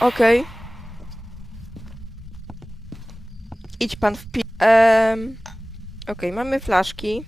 Okej. Idź pan w pi... Em, Okej, mamy flaszki.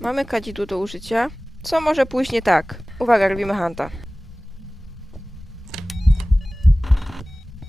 Mamy kadzidło do użycia. Co może pójść nie tak? Uwaga, robimy hanta.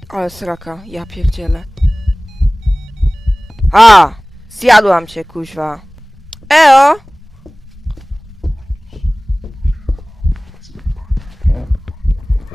Ale sraka, ja pierdzielę. A! Zjadłam cię, kuźwa. Eo!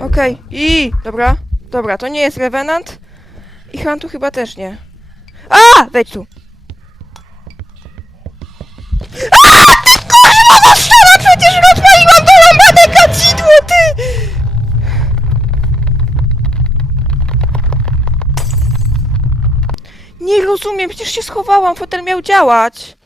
Okej, i dobra, dobra, to nie jest Revenant i Huntu chyba też nie. A! Wejdź tu. A! Ty kurwa, no ściana przecież kadzidło, ty! Nie rozumiem, przecież się schowałam, fotel miał działać.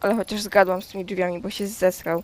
Ale chociaż zgadłam z tymi drzwiami, bo się zesrał.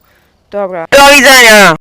Dobra. Do widzenia!